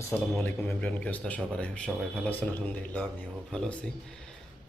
আসসালামু আলাইকুম এভরিওয়ান, কে অবস্থা সবাই? সবাই ভালো আছেন? আলহামদুলিল্লাহ, আমিও ভালো আছি।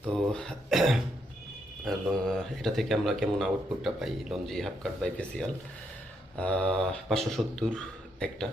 তো এটা থেকে আমরা কেমন আউটপুটটা পাই? লঞ্জি হাফ কাট বাই ফেসিয়াল পাঁচশো সত্তর একটা।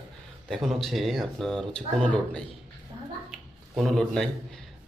এখন হচ্ছে আপনার হচ্ছে কোনো লোড নাই। কোনো লোড নাই।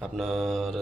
আপনার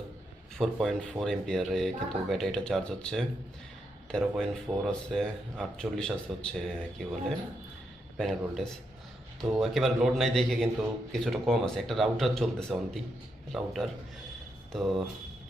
ফোর পয়েন্ট ফোর এমপিয়ারে কিন্তু ব্যাটারিটা চার্জ হচ্ছে। তেরো পয়েন্ট ফোর আছে, আটচল্লিশ আছে হচ্ছে, কি বলে? প্যানেল ভোল্টেজ তো একেবারে লোড নাই দেখে কিন্তু কিছুটা কম আছে। একটা রাউটার চলতেছে অনটি রাউটার তো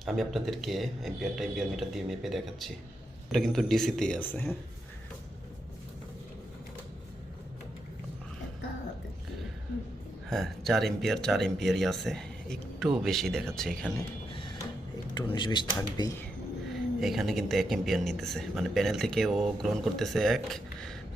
আমি আপনাদেরকে এমপিআরটা এমপিআর মিটার দিয়ে মেপে দেখাচ্ছি। এটা কিন্তু ডিসিতেই আছে হ্যাঁ? হ্যাঁ চার এমপিআর চার এমপিআরই আছে। একটু বেশি দেখাচ্ছে এখানে। একটু উনিশ বিশ থাকবেই। এখানে কিন্তু এক এমপিআর নিতেছে। মানে প্যানেল থেকে ও গ্রহণ করতেছে এক।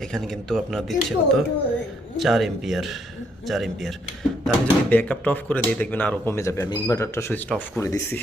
এখানে কিন্তু আপনার দিচ্ছে কত? চার এমপিআর চার এমপিআর তা আমি যদি ব্যাকআপটা অফ করে দিই দেখবেন আরও কমে যাবে। আমি ইনভার্টারটা সুইচটা অফ করে দিছি।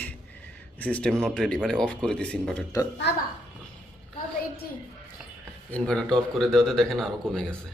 সিস্টেম নট রেডি মানে অফ করে দিছি ইনভার্টারটা ইনভার্টারটা অফ করে দেওয়াতে দেখেন আরও কমে গেছে।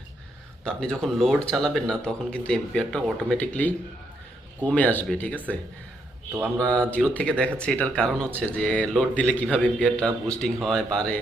তো আপনি যখন লোড চালাবেন না তখন কিন্তু এম্পিয়ারটা অটোমেটিকলি কমে আসবে ঠিক আছে? তো আমরা জিরো থেকে দেখাচ্ছি এটার কারণ হচ্ছে যে লোড দিলে কীভাবে এম্পিয়ারটা বুস্টিং হয়, বাড়ে,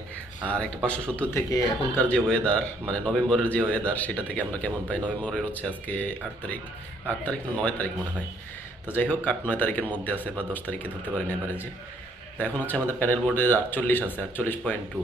আর একটা পাঁচশো সত্তর থেকে এখনকার যে ওয়েদার মানে নভেম্বরের যে ওয়েদার সেটা থেকে আমরা কেমন পাই? নভেম্বরের হচ্ছে আজকে আট তারিখ আট তারিখ না নয় তারিখ মনে হয়। তো যাই হোক, আট নয় তারিখের মধ্যে আছে বা দশ তারিখে ধরতে পারেন এভারেজে তো এখন হচ্ছে আমাদের প্যানেল বোর্ডে আটচল্লিশ আছে, আটচল্লিশ পয়েন্ট টু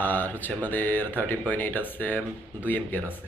আর হচ্ছে আমাদের থার্টিন পয়েন্ট এইট আছে, দুই এম্পিয়ার আছে।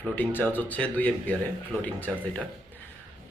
ফ্লোটিং চার্জ হচ্ছে দুই এম্পিয়ারে ফ্লোটিং চার্জ এটা।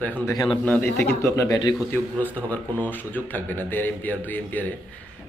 তো এখন দেখেন আপনার, এতে কিন্তু আপনার ব্যাটারি ক্ষতিগ্রস্ত হবার কোনো সুযোগ থাকবে না। দেড় এম্পিয়ার দুই এমপিয়ারে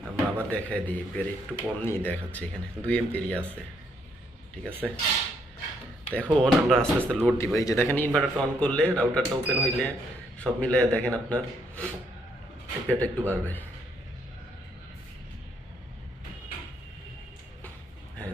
আমরা আবার দেখাই দিই এমপিয়ারে একটু কম নিয়ে দেখাচ্ছি এখানে। দুই এমপিয়ারই আছে। ঠিক আছে? তো এখন আমরা আস্তে আস্তে লোড দিব। এই যে দেখেন ইনভার্টারটা অন করলে রাউটারটা ওপেন হইলে সব মিলে দেখেন আপনার এমপিয়ারটা একটু বাড়বে।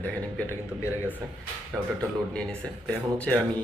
দেখেন এমপিআরটা কিন্তু বেড়ে গেছে। রাউটারটা লোড নিয়ে নিছে। তো এখন হচ্ছে আমি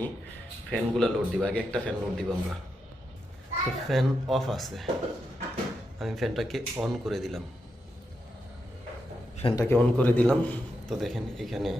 ফ্যানগুলো লোড দিব। আগে একটা ফ্যান লোড দিব আমরা। তো ফ্যান অফ আছে। আমি ফ্যানটাকে অন করে দিলাম। ফ্যানটাকে অন করে দিলাম। তো দেখেন, এখানে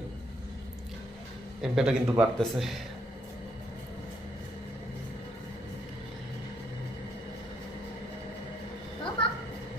এমপিআরটা কিন্তু বাড়তেছে।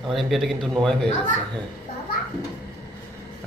আমার এমপিআরটা কিন্তু নয় হয়ে গেছে হ্যাঁ।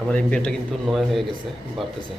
আমার এমপিআরটা কিন্তু নয় হয়ে গেছে, বাড়তেছে।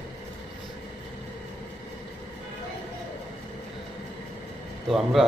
তো আমরা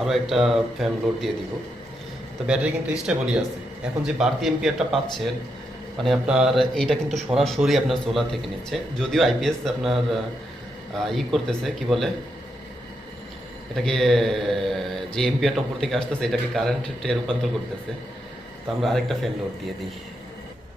আরও একটা ফ্যান লোড দিয়ে দিব। তো ব্যাটারি কিন্তু স্টেবলই আছে। এখন যে বাড়তি এমপিআরটা পাচ্ছেন মানে আপনার এইটা কিন্তু সরাসরি আপনার সোলার থেকে নিচ্ছে। যদিও আইপিএস আপনার ই করতেছে, কি বলে? এটাকে, যে এমপিআরটা উপর থেকে আসতেছে, এটাকে কারেন্টে রূপান্তর করতেছে। তো আমরা আরেকটা ফ্যান লোড দিয়ে দিই।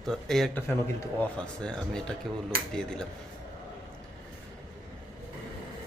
তো এই একটা ফ্যানও কিন্তু অফ আছে, আমি এটাকেও লোড দিয়ে দিলাম।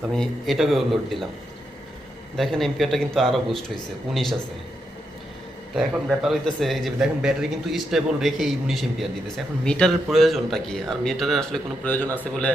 আমি এটাকেও লোড দিলাম। দেখেন এমপিআরটা কিন্তু আরও বুস্ট হয়েছে, উনিশ আছে। তো এখন ব্যাপার হইতেছে যে দেখেন ব্যাটারি কিন্তু স্টেবল রেখে এই উনিশ এমপিআর দিতেছে। এখন মিটারের প্রয়োজনটা কি? আর মিটারের আসলে কোনো প্রয়োজন আছে বলে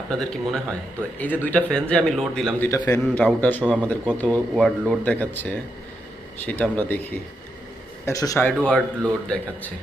আপনাদের কি মনে হয়? তো এই যে দুইটা ফ্যান যে আমি লোড দিলাম, দুইটা ফ্যান রাউটার সহ আমাদের কত ওয়ার্ড লোড দেখাচ্ছে, সেটা আমরা দেখি। একশো ষাট ওয়ার্ড লোড দেখাচ্ছে।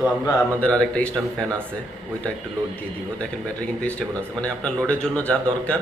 তো আমরা আমাদের আরেকটা স্ট্যান্ড ফ্যান আছে, ওইটা একটু লোড দিয়ে দিব। দেখেন ব্যাটারি কিন্তু স্টেবল আছে। মানে আপনার লোডের জন্য যা দরকার,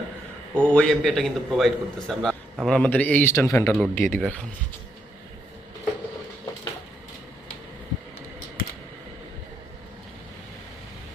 ও ওই এমপিআরটা কিন্তু প্রোভাইড করতেছে। আমরা আমরা আমাদের এই স্ট্যান্ড ফ্যানটা লোড দিয়ে দিব এখন।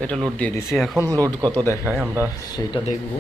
এটা লোড দিয়ে দিছি। এখন লোড কত দেখায়? আমরা সেইটা দেখব।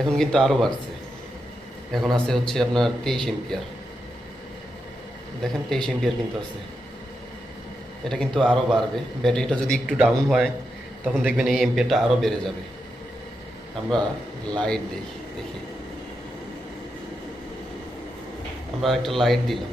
এখন কিন্তু আরও বাড়ছে। এখন আছে হচ্ছে আপনার তেইশ এম্পিয়ার দেখেন তেইশ এম্পিয়ার কিন্তু আছে। এটা কিন্তু আরও বাড়বে। ব্যাটারিটা যদি একটু ডাউন হয়, তখন দেখবেন এই এম্পিয়ারটা আরও বেড়ে যাবে। আমরা লাইট দেখি দেখি। আমরা একটা লাইট দিলাম।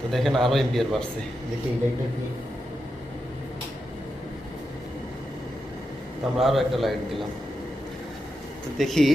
তো দেখেন আরও এম্পিয়ার বাড়ছে। দেখি এই লাইটটা কি? আমরা আরও একটা লাইট দিলাম। তো দেখি,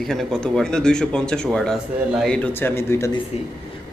এখানে কত কিন্তু দুইশো পঞ্চাশ ওয়াট আছে। লাইট হচ্ছে আমি দুইটা দিছি।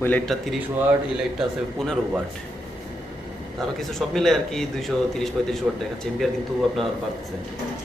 ওই লাইটটা তিরিশ ওয়াট এই লাইটটা আছে পনেরো ওয়াট আরও কিছু সব মিলে আর কি দুইশো তিরিশ, পঁয়ত্রিশ ওয়াট দেখাচ্ছে। এম্পিয়ার কিন্তু আপনার বাড়তেছে।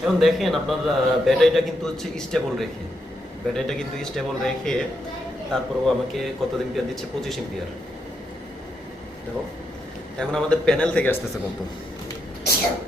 এখন দেখেন আপনার ব্যাটারিটা কিন্তু হচ্ছে স্টেবল রেখে। ব্যাটারিটা কিন্তু স্টেবল রেখে তারপরেও আমাকে কত এম্পিয়ার দিচ্ছে? পঁচিশ এম্পিয়ার দেখো, এখন আমাদের প্যানেল থেকে আসতেছে কত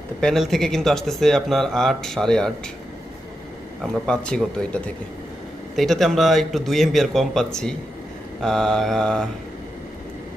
তো প্যানেল থেকে কিন্তু আসতেছে আপনার আট, সাড়ে আট। আমরা পাচ্ছি কত এটা থেকে? তো এটাতে আমরা একটু দুই এম্পিয়ার কম পাচ্ছি।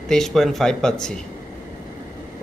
তেইশ পয়েন্ট ফাইভ পাচ্ছি।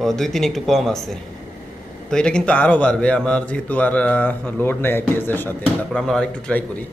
ও দুই তিন একটু কম আছে। তো এটা কিন্তু আরও বাড়বে। আমার যেহেতু আর লোড নেই এর সাথে, তারপর আমরা আরেকটু ট্রাই করি।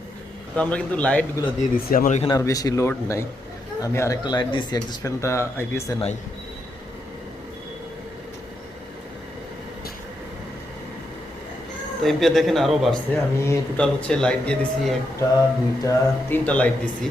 তো আমরা কিন্তু লাইটগুলো দিয়ে দিচ্ছি আমার ওইখানে আর বেশি লোড নাই। আমি আরেকটা লাইট দিয়েছি। অ্যাডজাস্ট ফ্যানটা আইপিএস নাই। তো এমপিআর দেখেন আরও বাড়ছে। আমি টোটাল হচ্ছে লাইট দিয়ে দিছি একটা, দুইটা, তিনটা লাইট দিছি।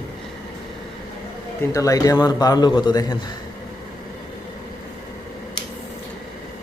তিনটা লাইটে আমার বাড়লো কত, দেখেন।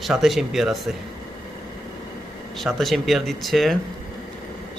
সাতাশ এম্পিয়ার আছে। সাতাশ এম্পিয়ার দিচ্ছে,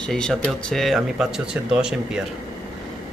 সেই সাথে হচ্ছে আমি পাচ্ছি হচ্ছে দশ এম্পিয়ার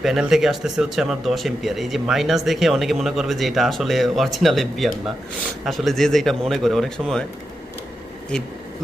প্যানেল থেকে আসতেছে হচ্ছে আমার দশ এম্পিয়ার এই যে মাইনাস দেখে অনেকে মনে করবে যে এটা আসলে অরিজিনাল এম্পিয়ার না। আসলে যে যেটা মনে করে, অনেক সময় এই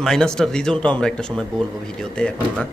মাইনাসটার রিজনটাও আমরা একটা সময় বলব ভিডিওতে, এখন না।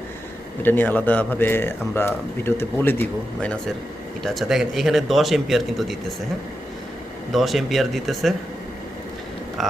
এটা নিয়ে আলাদাভাবে আমরা ভিডিওতে বলে দিব মাইনাসের এটা আচ্ছা দেখেন, এখানে দশ এম্পিয়ার কিন্তু দিতেছে হ্যাঁ? দশ এম্পিয়ার দিতেছে,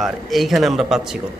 আর এইখানে আমরা পাচ্ছি কত?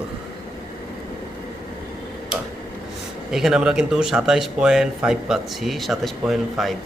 এখানে আমরা কিন্তু সাতাইশ পয়েন্ট ফাইভ পাচ্ছি, সাতাইশ পয়েন্ট ফাইভ।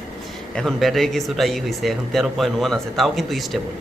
এখন ব্যাটারি কিছুটা ই হয়েছে এখন তেরো পয়েন্ট ওয়ান আছে, তাও কিন্তু স্টেবল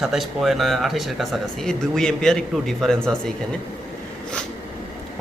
সাতাইশ পয়েন্ট আঠাইশের কাছাকাছি, এই দুই এম্পিয়ার একটু ডিফারেন্স আছে এখানে।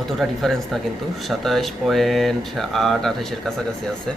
অতটা ডিফারেন্স না কিন্তু, সাতাইশ পয়েন্ট আট আঠাইশের কাছাকাছি আছে।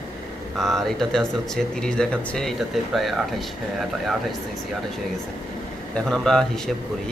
আর এটাতে আছে হচ্ছে তিরিশ দেখাচ্ছে, এটাতে প্রায় আঠাইশ হ্যাঁ আঠাইশ দেখছি, আঠাইশ হয়ে গেছে। এখন আমরা হিসেব করি,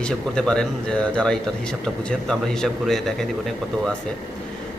হিসেব করতে পারেন যারা এটার হিসাবটা বুঝেন, তো আমরা হিসাব করে দেখাই দিব কত আছে।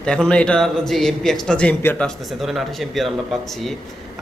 তো এখন এটার যে এমপি এক্সট্রা যে এমপিআরটা আসতেছে, ধরেন আঠাশ এমপিআর আমরা পাচ্ছি,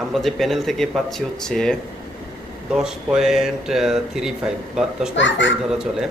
আমরা যে প্যানেল থেকে পাচ্ছি হচ্ছে দশ পয়েন্ট থ্রি ফাইভ বা দশ পয়েন্ট ফোর ধরা চলে।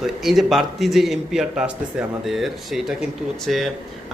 তো এই যে বাড়তি যে এমপিআরটা আসতেছে আমাদের, সেইটা কিন্তু হচ্ছে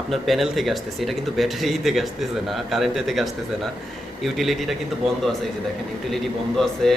আপনার প্যানেল থেকে আসতেছে। এটা কিন্তু ব্যাটারি থেকে আসতেছে না কারেন্টের থেকে আসতেছে না। ইউটিলিটিটা কিন্তু বন্ধ আছে, এই যে দেখেন ইউটিলিটি বন্ধ আছে।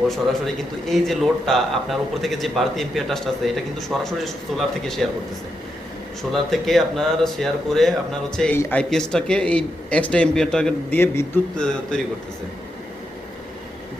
ও সরাসরি কিন্তু এই যে লোডটা আপনার উপর থেকে যে বাড়তি এমপিআরটা আসতেছে, এটা কিন্তু সরাসরি সোলার থেকে শেয়ার করতেছে। সোলার থেকে আপনার শেয়ার করে আপনার হচ্ছে এই আইপিএসটাকে এই এক্সট্রা এমপিআরটাকে দিয়ে বিদ্যুৎ তৈরি করতেছে।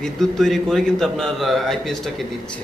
বিদ্যুৎ তৈরি করে কিন্তু আপনার আইপিএসটাকে দিচ্ছে।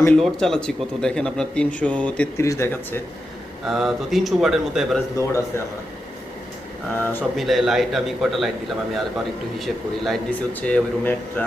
আমি লোড চালাচ্ছি কত? দেখেন আপনার তিনশো তেত্রিশ দেখাচ্ছে। তো তিনশো ওয়ার্ডের মতো এভারেজ লোড আছে আমার। সব মিলে লাইট আমি কয়টা লাইট দিলাম? আমি আরেকবার একটু হিসেব করি। লাইট দিছি হচ্ছে ওই রুমে একটা,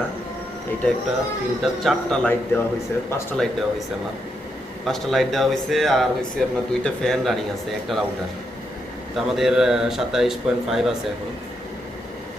এইটা একটা, তিনটা, চারটা লাইট দেওয়া হয়েছে, পাঁচটা লাইট দেওয়া হয়েছে আমার। পাঁচটা লাইট দেওয়া হয়েছে, আর হয়েছে আপনার দুইটা ফ্যান রানিং আছে, একটা রাউটার তো আমাদের সাতাইশ পয়েন্ট ফাইভ আছে এখন।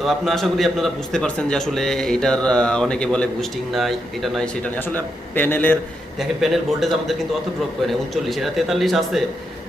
তো আপনার আশা করি আপনারা বুঝতে পারছেন যে আসলে এটার অনেকে বলে বুস্টিং নাই, এটা নাই, সেটা নাই। আসলে প্যানেলের, দেখেন প্যানেল ভোল্টেজ আমাদের কিন্তু অত ড্রপ করে না উনচল্লিশ, এটা তেতাল্লিশ আছে।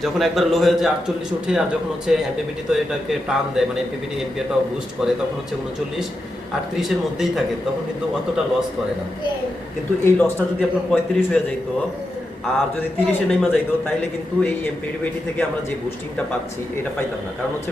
যখন একবার লো হয়ে যায় আটচল্লিশ উঠে আর যখন হচ্ছে এমপিপিটি তো এটাকে টান দেয় মানে এমপিপিটি এমপিআরটাও বুস্ট করে, তখন হচ্ছে উনচল্লিশ আটত্রিশের মধ্যেই থাকে, তখন কিন্তু অতটা লস করে না। কিন্তু এই লসটা যদি আপনার পঁয়ত্রিশ হয়ে যাইতো, আর যদি তিরিশে নেমা যাইতো, তাইলে কিন্তু এই এমপিডিবিটি থেকে আমরা যে বুস্টিংটা পাচ্ছি, এটা পাইতাম না। কারণ হচ্ছে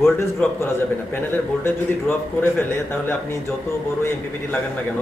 ভোল্টেজ ড্রপ করা যাবে না। প্যানেলের ভোল্টেজ যদি ড্রপ করে ফেলে, তাহলে আপনি যত বড় এমপিপিটি লাগান না কেন,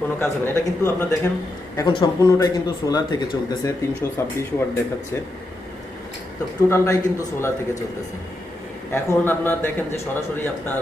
কোনো কাজ হবে না। এটা কিন্তু আপনার দেখেন, এখন সম্পূর্ণটাই কিন্তু সোলার থেকে চলতেছে, তিনশো ছাব্বিশ ওয়াট দেখাচ্ছে। তো টোটালটাই কিন্তু সোলার থেকে চলতেছে। এখন আপনার দেখেন যে সরাসরি আপনার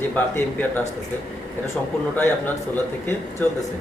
যে বাড়তি এমপিআরটা আসতেছে, এটা সম্পূর্ণটাই আপনার সোলার থেকে চলতেছে।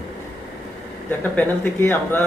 একটা প্যানেল থেকে আমরা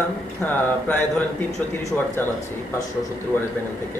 প্রায় ধরেন তিনশো তিরিশ ওয়াট চালাচ্ছি, পাঁচশো সত্তর ওয়াটের প্যানেল থেকে।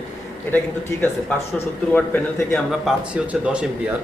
এটা কিন্তু ঠিক আছে, পাঁচশো সত্তর ওয়াট প্যানেল থেকে আমরা পাচ্ছি হচ্ছে দশ এমপিআর।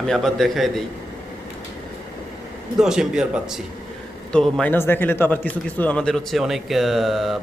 আমি আবার দেখাই দিই। দশ এমপিআর পাচ্ছি। তো মাইনাস দেখালে তো আবার কিছু কিছু আমাদের হচ্ছে অনেক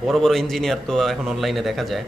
বড় বড় ইঞ্জিনিয়ার তো এখন অনলাইনে দেখা যায়।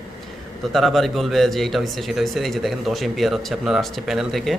তো তারা আবারই বলবে যে এইটা হচ্ছে সেটা হচ্ছে এই যে দেখেন, দশ এমপিআর হচ্ছে আপনার আসছে প্যানেল থেকে।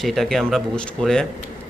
সেইটাকে আমরা বুস্ট করে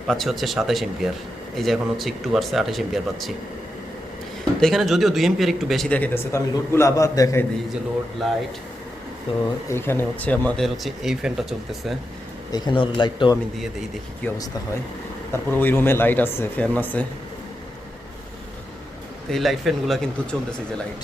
পাচ্ছি হচ্ছে সাতাশ এমপিআর। এই যে এখন হচ্ছে একটু বাড়ছে, আঠাশ এমপিআর পাচ্ছি। তো এখানে যদিও দুই এমপিআর একটু বেশি দেখাইতেছে, তো আমি লোডগুলো আবার দেখাই দিই যে লোড, লাইট। তো এইখানে হচ্ছে আমাদের হচ্ছে এই ফ্যানটা চলতেছে। এখানে ওর লাইটটাও আমি দিয়ে দিই, দেখি কী অবস্থা হয়। তারপর ওই রুমে লাইট আছে, ফ্যান আছে। এই লাইট ফ্যানগুলো কিন্তু চলতেছে যে লাইট।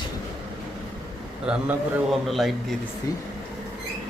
রান্নাঘরেও আমরা লাইট দিয়ে দিচ্ছি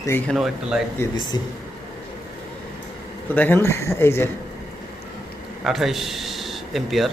তো এইখানেও একটা লাইট দিয়ে দিচ্ছি তো দেখেন, এই যে আঠাইশ এম্পিয়ার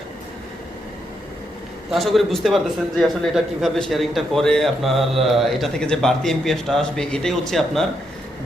আশা করি বুঝতে পারতেছেন যে আসলে এটা কীভাবে শেয়ারিংটা করে, আপনার এটা থেকে যে বাড়তি এমপিএসটা আসবে, এটাই হচ্ছে আপনার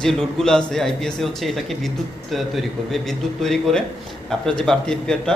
যে লোডগুলো আছে আইপিএসে হচ্ছে এটাকে বিদ্যুৎ তৈরি করবে। বিদ্যুৎ তৈরি করে আপনার যে বাড়তি এমপিআরটা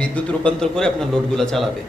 বিদ্যুৎ রূপান্তর করে আপনার লোডগুলো চালাবে।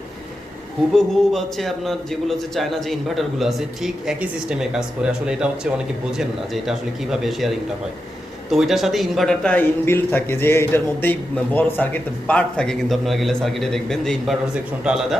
হুবহু হচ্ছে আপনার যেগুলো হচ্ছে চায়না যে ইনভার্টারগুলো আছে, ঠিক একই সিস্টেমে কাজ করে। আসলে এটা হচ্ছে অনেকে বোঝেন না যে এটা আসলে কীভাবে শেয়ারিংটা হয়। তো ওইটার সাথে ইনভার্টারটা ইনবিল্ড থাকে যে এটার মধ্যেই বড় সার্কিট পার্ট থাকে কিন্তু আপনারা গেলে সার্কিটে দেখবেন যে ইনভার্টার সেকশনটা আলাদা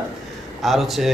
আর হচ্ছে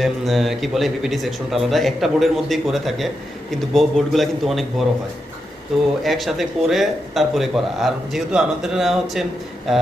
কি বলে বিপিডি সেকশনটা আলাদা। একটা বোর্ডের মধ্যেই করে থাকে, কিন্তু বোর্ডগুলো কিন্তু অনেক বড় হয়। তো একসাথে করে তারপরে করা। আর যেহেতু আমাদের হচ্ছে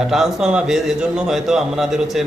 ট্রান্সফর্মার বেজ এজন্য হয়তো আমাদের হচ্ছে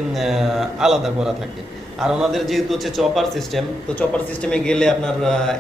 আলাদা করা থাকে। আর ওনাদের যেহেতু হচ্ছে চপার সিস্টেম তো চপার সিস্টেমে গেলে আপনার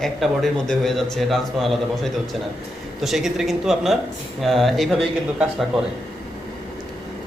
একটা বোর্ডের মধ্যে হয়ে যাচ্ছে ট্রান্সফর্মার আলাদা বসাইতে হচ্ছে না। তো সেক্ষেত্রে কিন্তু আপনার এইভাবেই কিন্তু কাজটা করে।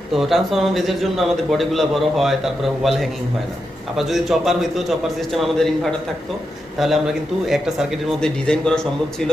তো ট্রান্সফর্মার বেজের জন্য আমাদের বডিগুলো বড় হয়, তারপরে ওয়াল হ্যাঙ্গিং হয় না। আবার যদি চপার হইতো চপার সিস্টেম আমাদের ইনভার্টার থাকতো, তাহলে আমরা কিন্তু একটা সার্কিটের মধ্যে ডিজাইন করা সম্ভব ছিল।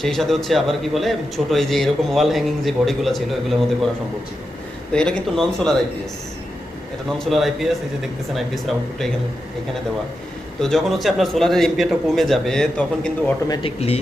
সেই সাথে হচ্ছে আবার কি বলে, ছোট এই যে এরকম ওয়াল হ্যাঙ্গিং যে বডিগুলো ছিল, এগুলোর মধ্যে করা সম্ভব ছিল। তো এটা কিন্তু নন সোলার আইপিএস এটা নন সোলার আইপিএস এই যে দেখতেছেন আইপিএস আউটপুটটা এখানে এখানে দেওয়া। তো যখন হচ্ছে আপনার সোলারের এমপিআরটা কমে যাবে, তখন কিন্তু অটোমেটিকলি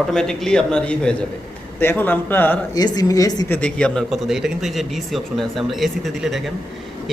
অটোমেটিকলি আপনার ই হয়ে যাবে। তো এখন আপনার এসি এসিতে দেখি আপনার কত দেয়। এটা কিন্তু এই যে ডিসি অপশনে আছে। আমরা এসিতে দিলে দেখেন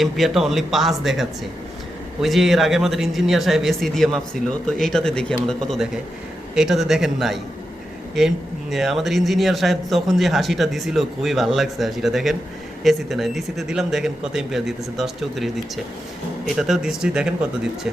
এমপিআরটা অনলি পাঁচ দেখাচ্ছে। ওই যে এর আগে আমাদের ইঞ্জিনিয়ার সাহেব এসি দিয়ে মাপছিল, তো এইটাতে দেখি আমরা কত দেখে এইটাতে দেখেন নাই। আমাদের ইঞ্জিনিয়ার সাহেব তখন যে হাসিটা দিছিল, খুবই ভালো লাগছে হাসিটা, দেখেন। এসিতে নাই। ডিসিতে দিলাম, দেখেন কত এমপিআর দিতেছে, দশ চৌত্রিশ দিচ্ছে। এটাতেও দৃষ্টি দেখেন কত দিচ্ছে।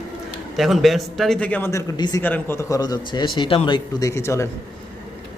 এখন ব্যাটারি থেকে আমাদের ডিসি কারেন্ট কত খরচ হচ্ছে, সেটা আমরা একটু দেখি, চলেন।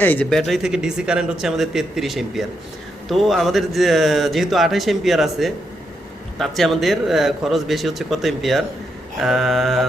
এই যে ব্যাটারি থেকে ডিসি কারেন্ট হচ্ছে আমাদের তেত্রিশ এম্পিয়ার তো আমাদের যেহেতু আঠাশ এম্পিয়ার আছে, তার চেয়ে আমাদের খরচ বেশি হচ্ছে কত এম্পিয়ার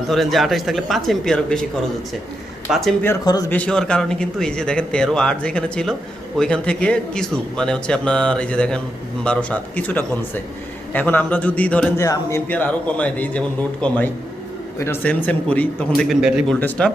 ধরেন যে আঠাশ থাকলে পাঁচ এম্পিয়ার বেশি খরচ হচ্ছে। পাঁচ এম্পিয়ার খরচ বেশি হওয়ার কারণে কিন্তু এই যে দেখেন তেরো আট যেখানে ছিল, ওইখান থেকে কিছু মানে হচ্ছে আপনার এই যে দেখেন বারো সাত, কিছুটা কমছে। এখন আমরা যদি ধরেন যে এম্পিয়ার আরও কমাই দিই, যেমন লোড কমাই ওইটা সেম সেম করি, তখন দেখবেন ব্যাটারি ভোল্টেজটা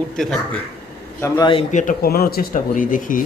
উঠতে থাকবে। আমরা এম্পিয়ারটা কমানোর চেষ্টা করি, দেখি।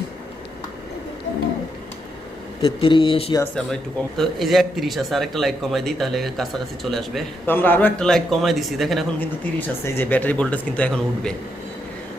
তেত্রিশই আছে, আমরা একটু কম তো এই যে একত্রিশ আছে আর একটা লাইট কমাই দিই, তাহলে কাছাকাছি চলে আসবে। তো আমরা আরও একটা লাইট কমাই দিছি, দেখেন এখন কিন্তু তিরিশ আছে, এই যে ব্যাটারি ভোল্টেজ কিন্তু এখন উঠবে।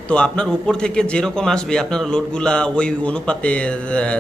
তো আপনার উপর থেকে যেরকম আসবে, আপনার লোডগুলা ওই অনুপাতে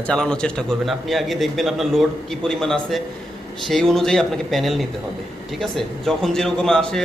চালানোর চেষ্টা করবেন। আপনি আগে দেখবেন আপনার লোড কি পরিমাণ আছে সেই অনুযায়ী আপনাকে প্যানেল নিতে হবে, ঠিক আছে? যখন যেরকম আসে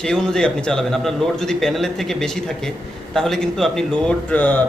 সেই অনুযায়ী আপনি চালাবেন। আপনার লোড যদি প্যানেলের থেকে বেশি থাকে, তাহলে কিন্তু আপনি লোড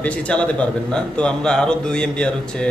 বেশি চালাতে পারবেন না। তো আমরা আরও দুই এম এমপিআর হচ্ছে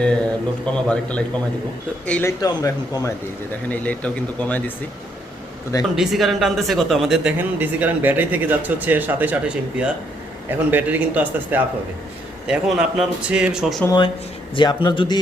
লোড কমাবো, আরেকটা লাইট কমাই দিব। তো এই লাইটটাও আমরা এখন কমাই দিই, যে দেখেন এই লাইটটাও কিন্তু কমাই দিছি। তো দেখুন ডিসি কারেন্ট আনতেছে কত আমাদের? দেখেন ডিসি কারেন্ট ব্যাটারি থেকে যাচ্ছে হচ্ছে সাতাইশ আঠাশ এম্পিয়ার এখন ব্যাটারি কিন্তু আস্তে আস্তে আপ হবে। এখন আপনার হচ্ছে সবসময় যে আপনার যদি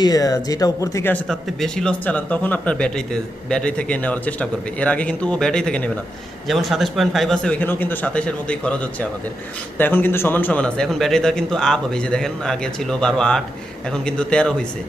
যেটা উপর থেকে আসে তার থেকে বেশি লস চালান, তখন আপনার ব্যাটারিতে ব্যাটারি থেকে নেওয়ার চেষ্টা করবে। এর আগে কিন্তু ও ব্যাটারি থেকে নেবে না। যেমন সাতাশ পয়েন্ট ফাইভ আছে, ওইখানেও কিন্তু সাতাশের মধ্যেই খরচ হচ্ছে আমাদের। তো এখন কিন্তু সমান সমান আছে। এখন ব্যাটারিটা কিন্তু আপ হবে। যে দেখেন, আগে ছিল বারো আট, এখন কিন্তু তেরো হয়েছে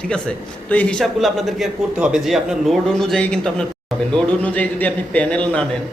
ঠিক আছে? তো এই হিসাবগুলো আপনাদেরকে করতে হবে যে আপনার লোড অনুযায়ী কিন্তু আপনার হবে। লোড অনুযায়ী যদি আপনি প্যানেল না নেন,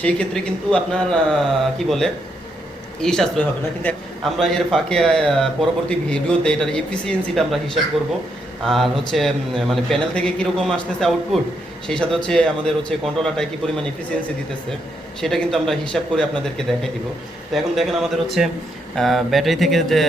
সেই ক্ষেত্রে কিন্তু আপনার কি বলে এই সাশ্রয় হবে না। কিন্তু আমরা এর ফাঁকে পরবর্তী ভিডিওতে এটার এফিসিয়েন্সিটা আমরা হিসাব করব। আর হচ্ছে মানে প্যানেল থেকে কীরকম আসতেছে আউটপুট সেই সাথে হচ্ছে আমাদের হচ্ছে কন্ট্রোলারটায় কী পরিমাণ এফিসিয়েন্সি দিতেছে, সেটা কিন্তু আমরা হিসাব করে আপনাদেরকে দেখাই দিব। তো এখন দেখেন আমাদের হচ্ছে ব্যাটারি থেকে যে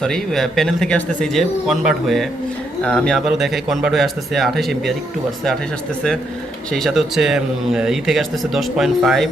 সরি প্যানেল থেকে আসতেছে যে কনভার্ট হয়ে আমি আবারও দেখাই কনভার্ট হয়ে আসতেছে আঠাশ এমপিআর একটু বাড়ছে, আঠাশ আসতেছে, সেই সাথে হচ্ছে ই থেকে আসতেছে দশ পয়েন্ট ফাইভ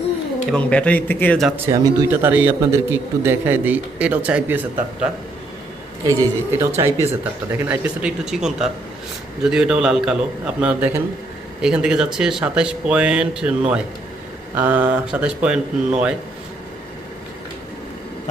এবং ব্যাটারি থেকে যাচ্ছে, আমি দুইটা তারই আপনাদেরকে একটু দেখাই দিই। এটা হচ্ছে আইপিএস এর তারটা। এই যে যে, এটা হচ্ছে আইপিএস এর তারটা। দেখেন আইপিএস এর একটু চিকন তার, যদিও এটাও লাল কালো। আপনার দেখেন, এখান থেকে যাচ্ছে সাতাইশ পয়েন্ট নয়। সাতাইশ পয়েন্ট নয়।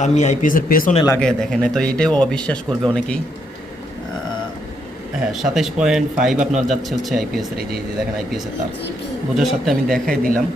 আমি আইপিএস এর পেছনে লাগাই, দেখেন তো এটাও অবিশ্বাস করবে অনেকেই। হ্যাঁ সাতাইশ পয়েন্ট ফাইভ আপনার যাচ্ছে হচ্ছে আইপিএস এর, এই যে দেখেন আইপিএস এর তার। বোঝার সাথে আমি দেখাই দিলাম।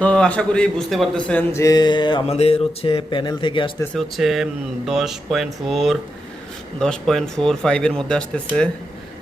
তো আশা করি বুঝতে পারতেছেন যে আমাদের হচ্ছে প্যানেল থেকে আসতেছে হচ্ছে দশ পয়েন্ট ফোর, দশ পয়েন্ট ফোর ফাইভের মধ্যে আসতেছে,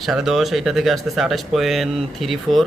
সাড়ে দশ, এইটা থেকে আসতেছে আঠাশ পয়েন্ট থ্রি ফোর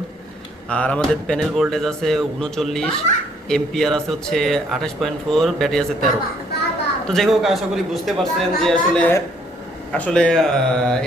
আর আমাদের প্যানেল ভোল্টেজ আছে উনচল্লিশ, এমপিআর আছে হচ্ছে আঠাশ পয়েন্ট ফোর ব্যাটারি আছে তেরো। তো যাই হোক, আশা করি বুঝতে পারছেন যে আসলে আসলে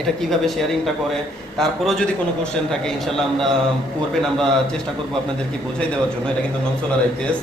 এটা কীভাবে শেয়ারিংটা করে? তারপরেও যদি কোনো কোশ্চেন থাকে ইনশাল্লাহ আমরা করবেন আমরা চেষ্টা করব আপনাদেরকে বোঝাই দেওয়ার জন্য। এটা কিন্তু নন সোলার আইপিএস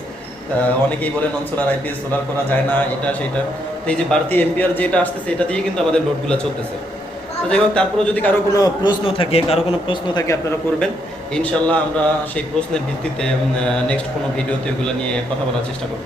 অনেকেই বলে নন সোলার আইপিএস সোলার করা যায় না, এটা, সেটা। তো এই যে বাড়তি এমপিআর যেটা আসতেছে, এটা দিয়ে কিন্তু আমাদের লোডগুলো চলতেছে। তো তো যাই হোক, তারপরেও যদি কারও কোনো প্রশ্ন থাকে, কারও কোনো প্রশ্ন থাকে, আপনারা করবেন। ইনশাল্লাহ আমরা সেই প্রশ্নের ভিত্তিতে নেক্সট কোনো ভিডিওতে এগুলো নিয়ে কথা বলার চেষ্টা করব।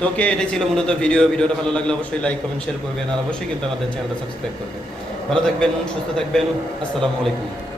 তো ওকে এটাই ছিল মূলত ভিডিও। ভিডিওটা ভালো লাগলে অবশ্যই লাইক কমেন্ট শেয়ার করবেন। আর অবশ্যই কিন্তু আমাদের চ্যানেলটা সাবস্ক্রাইব করবেন। ভালো থাকবেন, সুস্থ থাকবেন। আসসালামু আলাইকুম।